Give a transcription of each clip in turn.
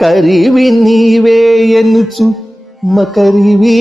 కరివి నీవే ఎనుచు మకరివి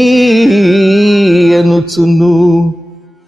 అనుచును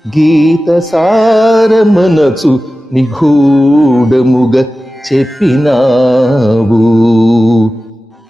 గీత సారమనచు నిగూఢముగ చెప్పినావు.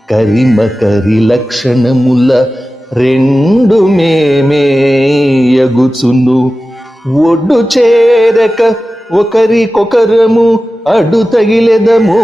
కరిమకరి లక్షణముల రెండు మేమేయగుచును ఒడ్డు చేరక ఒకరికొకరము అడు తగిలెదము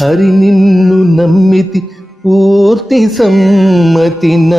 హరి నిన్ను నమ్మితి పూర్తి సమ్మతిన.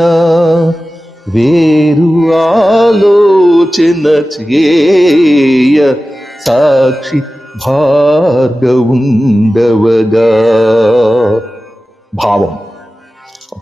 వేరు ఆలోచన చేయ సాక్షి భార్గవుండవగా. భావం.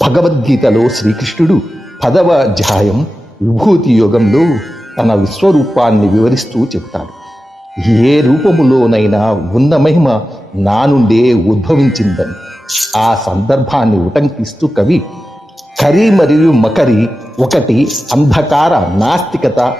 భగవద్గీతలో శ్రీకృష్ణుడు పదవ అధ్యాయం విభూతి యోగంలో తన విశ్వరూపాన్ని వివరిస్తూ చెబుతాడు. ఏ రూపములోనైనా ఉన్న మహిమ నా నుండే ఉద్భవించిందని. ఆ సందర్భాన్ని ఉటంకిస్తూ కవి కరి మరియు మకరి ఒకటి అంధకార నాస్తికత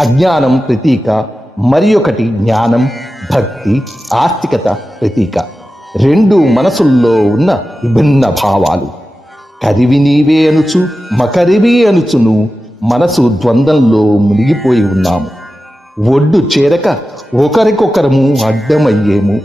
అజ్ఞానం ప్రతీక మరి ఒకటి జ్ఞానం భక్తి ఆస్తికత ప్రతీక. రెండు మనసుల్లో ఉన్న విభిన్న భావాలు. కరివి నీవే అనుచు మకరివి అనుచును మనసు ద్వంద్వంలో మునిగిపోయి ఉన్నాము. ఒడ్డు చేరక ఒకరికొకరము అడ్డమయ్యేము.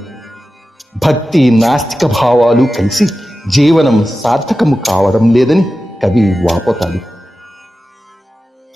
భక్తి నాస్తిక భావాలు కలిసి జీవనం సార్థకము కావడం లేదని కవి వాపోతాడు.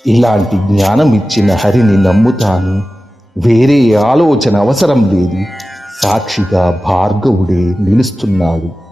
ఇలాంటి జ్ఞానం ఇచ్చిన హరిని నమ్ముతాను. వేరే ఆలోచన అవసరం లేదు. సాక్షిగా భార్గవుడే నిలుస్తున్నాడు.